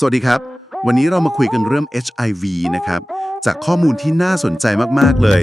สวัสดีครับ วันนี้เรามาคุยกันเรื่อง HIV นะครับ จากข้อมูลที่น่าสนใจมาก ๆ เลย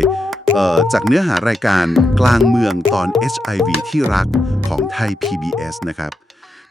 เอ่อจากเนื้อหารายการกลางเมืองตอน HIV ที่รักของไทย PBS นะครับ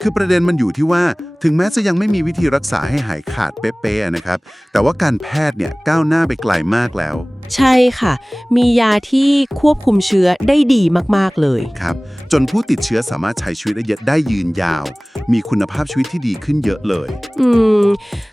คือประเด็นมันอยู่ที่ว่าถึงแม้จะยังไม่มีวิธีรักษาให้หายขาดเป๊ะๆนะครับ แต่ว่าการแพทย์เนี่ยก้าวหน้าไปไกลมากแล้ว ใช่ค่ะ มียาที่ควบคุมเชื้อได้ดีมาก ๆ เลย ครับ จนผู้ติดเชื้อสามารถใช้ชีวิตได้เยอะได้ยืนยาว มีคุณภาพชีวิตที่ดีขึ้นเยอะเลย อืม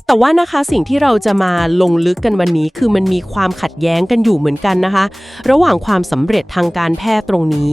แต่ว่านะคะสิ่งที่เราจะมาลงลึกกันวันนี้ คือมันมีความขัดแย้งกันอยู่เหมือนกันนะคะ ระหว่างความสำเร็จทางการแพทย์ตรงนี้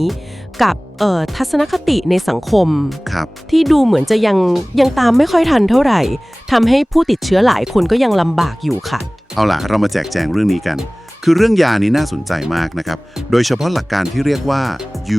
กับเอ่อทัศนคติในสังคม ครับ ที่ดูเหมือนจะยังยังตามไม่ค่อยทันเท่าไหร่ทำให้ผู้ติดเชื้อหลายคนก็ยังลำบากอยู่ค่ะ เอาล่ะ เรามาแจกแจงเรื่องนี้กัน คือเรื่องยานี้น่าสนใจมากนะครับ โดยเฉพาะหลักการที่เรียกว่า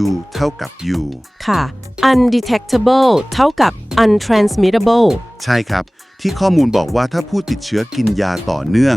U เท่ากับ U ค่ะ undetectable เท่ากับ untransmittable ใช่ครับ ที่ข้อมูลบอกว่าถ้าผู้ติดเชื้อกินยาต่อเนื่อง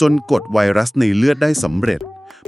จนกดไวรัสในเลือดได้สำเร็จ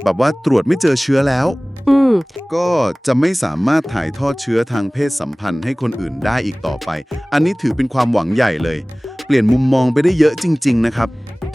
แบบว่าตรวจไม่เจอเชื้อแล้ว อืม ก็จะไม่สามารถถ่ายทอดเชื้อทางเพศสัมพันธ์ให้คนอื่นได้อีกต่อไป อันนี้ถือเป็นความหวังใหญ่เลย เปลี่ยนมุมมองไปได้เยอะจริง ๆ นะครับ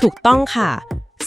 ถูกต้องค่ะ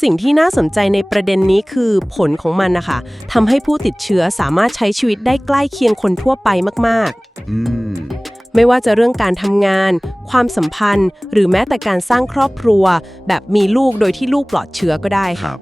สิ่งที่น่าสนใจในประเด็นนี้คือผลของมันนะคะทำให้ผู้ติดเชื้อสามารถใช้ชีวิตได้ใกล้เคียงคนทั่วไปมากอืมๆไม่ว่าจะเรื่องการทำงาน ความสัมพันธ์ หรือแม้แต่การสร้างครอบครัว แบบมีลูกโดยที่ลูกปลอดเชื้อก็ได้คค่ะ รับ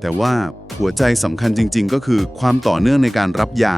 แต่ว่าหัวใจสำคัญจริง ๆ ก็คือความต่อเนื่องในการรับยา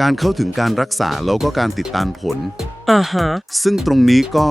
การเข้าถึงการรักษาแล้วก็การติดตามผล อ่าฮะ ซึ่งตรงนี้ก็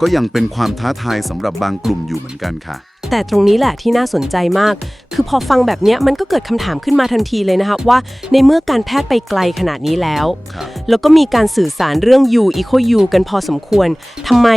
ก็ยังเป็นความท้าทายสำหรับบางกลุ่มอยู่เหมือนกันค่ะ แต่ตรงนี้แหละที่น่าสนใจมาก คือพอฟังแบบเนี้ยมันก็เกิดคำถามขึ้นมาทันทีเลยนะคะว่าในเมื่อการแพทย์ไปไกลขนาดนี้แล้วครับแล้วก็มีการสื่อสารเรื่อง U equal U กันพอสมควรทำไม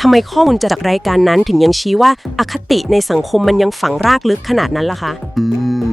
ทำไมข้อมูลจากรายการนั้นถึงยังชี้ว่าอคติในสังคมมันยังฝังรากลึกขนาดนั้นล่ะคะอื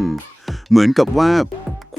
มเหมือนกับว่า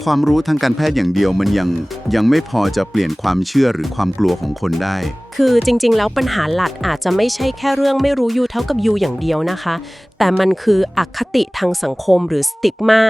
ความรู้ทางการแพทย์อย่างเดียวมันยังยังไม่พอจะเปลี่ยนความเชื่อหรือความกลัวของคนได้ คือจริงๆ แล้วปัญหาหลักอาจจะไม่ใช่แค่เรื่องไม่รู้ U เท่ากับ U อย่างเดียวนะคะ แต่มันคืออคติทางสังคมหรือสติกมา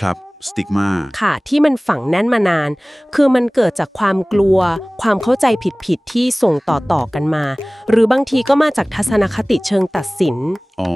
ครับสติกมาค่ะ ที่มันฝังแน่นมานาน คือมันเกิดจากความกลัว ความเข้าใจผิดๆที่ส่งต่อๆกันมา หรือบางทีก็มาจากทัศนคติเชิงตัดสินอ๋อ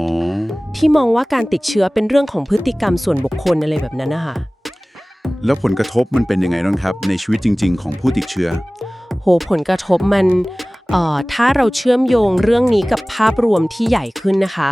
ที่มองว่าการติดเชื้อเป็นเรื่องของพฤติกรรมส่วนบุคคลอะไรแบบนั้นนะคะแล้วผลกระทบมันเป็นยังไงบ้างครับ ในชีวิตจริง ๆ ของผู้ติดเชื้อ โหผลกระทบมันเอ่อ ถ้าเราเชื่อมโยงเรื่องนี้กับภาพรวมที่ใหญ่ขึ้นนะคะ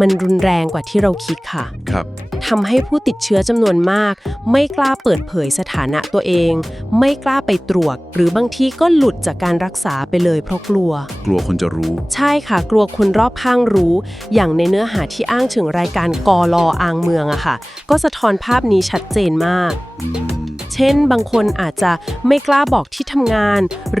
มันรุนแรงกว่าที่เราคิดค่ะครับทำให้ผู้ติดเชื้อจำนวนมาก ไม่กล้าเปิดเผยสถานะตัวเอง ไม่กล้าไปตรวจ หรือบางทีก็หลุดจากการรักษาไปเลยเพราะกลัว กลัวคนจะรู้ ใช่ค่ะ กลัวคนรอบข้างรู้ อย่างในเนื้อหาที่อ้างถึงรายการกอลออางเมืองอะค่ะ ก็สะท้อนภาพนี้ชัดเจนมากอืมเช่น บางคนอาจจะไม่กล้าบอกที่ทำงาน ห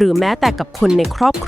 รือแม้แต่กับคนในครอบค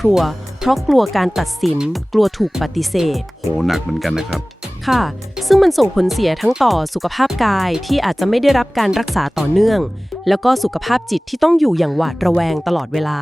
รัวเพราะกลัวการตัดสิน กลัวถูกปฏิเสธ โหหนักเหมือนกันนะครับ ค่ะ ซึ่งมันส่งผลเสียทั้งต่อสุขภาพกายที่อาจจะไม่ได้รับการรักษาต่อเนื่อง แล้วก็สุขภาพจิตที่ต้องอยู่อย่างหวาดระแวงตลอดเวลา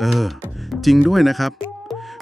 เออ จริงด้วยนะครับ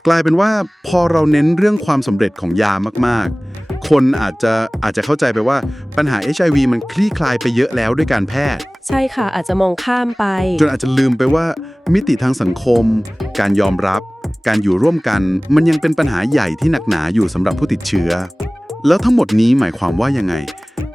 กลายเป็นว่าพอเราเน้นเรื่องความสำเร็จของยามากๆ คนอาจจะอาจจะเข้าใจไปว่าปัญหา HIV มันคลี่คลายไปเยอะแล้วด้วยการแพทย์ ใช่ค่ะอาจจะมองข้ามไป จนอาจจะลืมไปว่า มิติทางสังคม การยอมรับ การอยู่ร่วมกัน มันยังเป็นปัญหาใหญ่ที่หนักหนาอยู่สำหรับผู้ติดเชื้อ แล้วทั้งหมดนี้หมายความว่ายังไง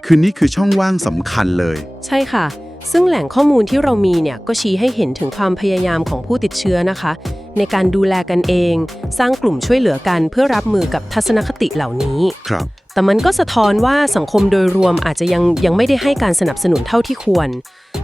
คือนี่คือช่องว่างสำคัญเลย ใช่ค่ะ ซึ่งแหล่งข้อมูลที่เรามีเนี่ยก็ชี้ให้เห็นถึงความพยายามของผู้ติดเชื้อนะคะ ในการดูแลกันเอง สร้างกลุ่มช่วยเหลือกันเพื่อรับมือกับทัศนคติเหล่านี้ครับ แต่มันก็สะท้อนว่าสังคมโดยรวมอาจจะยังยังไม่ได้ให้การสนับสนุนเท่าที่ควร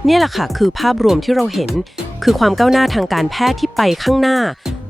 เนี่ยแหละค่ะคือภาพรวมที่เราเห็น คือความก้าวหน้าทางการแพทย์ที่ไปข้างหน้า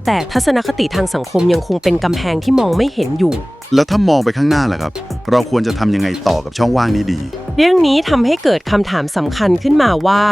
แต่ทัศนคติทางสังคมยังคงเป็นกำแพงที่มองไม่เห็นอยู่ แล้วถ้ามองไปข้างหน้าล่ะครับ เราควรจะทำยังไงต่อกับช่องว่างนี้ดี เรื่องนี้ทำให้เกิดคำถามสำคัญขึ้นมาว่า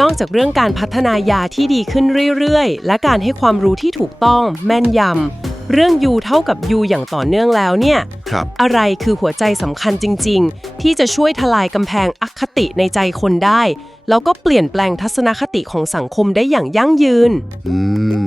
นอกจากเรื่องการพัฒนายาที่ดีขึ้นเรื่อยๆ และการให้ความรู้ที่ถูกต้องแม่นยำ เรื่องยูเท่ากับยูอย่างต่อเนื่องแล้วเนี่ย ครับ อะไรคือหัวใจสำคัญจริง ๆ ที่จะช่วยทลายกำแพงอคติในใจคนได้ แล้วก็เปลี่ยนแปลงทัศนคติของสังคมได้อย่างยั่งยืน อื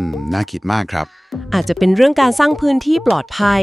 ม น่าคิดมากครับ อาจจะเป็นเรื่องการสร้างพื้นที่ปลอดภัย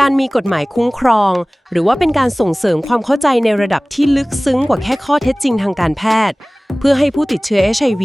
การมีกฎหมายคุ้มครอง หรือว่าเป็นการส่งเสริมความเข้าใจในระดับที่ลึกซึ้งกว่าแค่ข้อเท็จจริงทางการแพทย์ เพื่อให้ผู้ติดเชื้อ HIV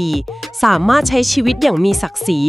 สามารถใช้ชีวิตอย่างมีศักดิ์ศรี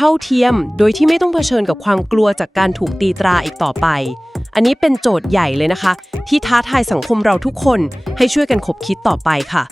เท่าเทียม โดยที่ไม่ต้องเผชิญกับความกลัวจากการถูกตีตราอีกต่อไป อันนี้เป็นโจทย์ใหญ่เลยนะคะ ที่ท้าทายสังคมเราทุกคนให้ช่วยกันขบคิดต่อไปค่ะ